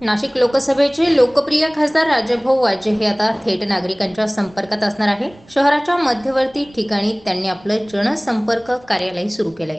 नाशिक लोकसभेचे लोकप्रिय खासदार राजाभाऊ वाजे हे आता थेट नागरिकांच्या संपर्कात असणार आहे. शहराच्या मध्यवर्ती ठिकाणी त्यांनी आपलं जनसंपर्क कार्यालय सुरू केलंय.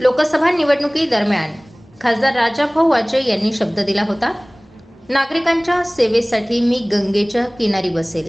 लोकसभा निवडणुकीदरम्यान खासदार राजाभाऊ वाजे यांनी शब्द दिला होता नागरिकांच्या सेवेसाठी मी गंगेच्या किनारी बसेल.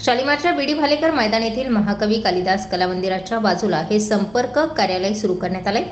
शालिमारच्या बीडी भालेकर मैदान येथील महाकवी कालिदास कला मंदिराच्या बाजूला हे संपर्क कार्यालय सुरू करण्यात आले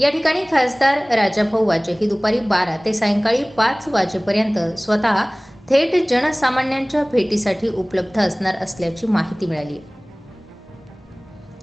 या ठिकाणी खासदार राजाभाऊ वाजे ही दुपारी बारा ते सायंकाळी पाच वाजेपर्यंत स्वतः थेट जनसामान्यांच्या भेटीसाठी उपलब्ध असणार असल्याची माहिती मिळाली.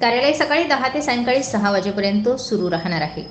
कार्यालय सकाळी दहा ते सायंकाळी सहा वाजेपर्यंत सुरू राहणार आहे.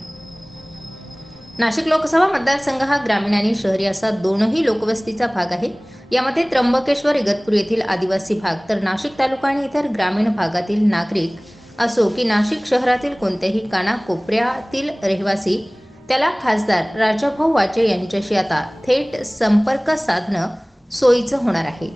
नाशिक लोकसभा मतदारसंघ हा ग्रामीण आणि शहरी असा दोनही लोकवस्तीचा भाग आहे. यामध्ये त्र्यंबकेश्वर इगतपूर येथील आदिवासी भाग तर नाशिक तालुका आणि इतर ग्रामीण भागातील नागरिक असो की नाशिक शहरातील कोणत्याही कानाकोपऱ्यातील रहिवासी त्याला खासदार राजाभाऊ वाचे यांच्याशी आता थेट संपर्क साधणं सोयीचं होणार आहे.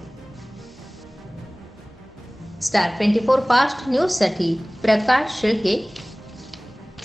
स्टार ट्वेंटी फोर फास्ट न्यूजसाठी प्रकाश शेळके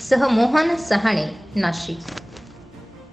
सह मोहन सहाणे नाशिक.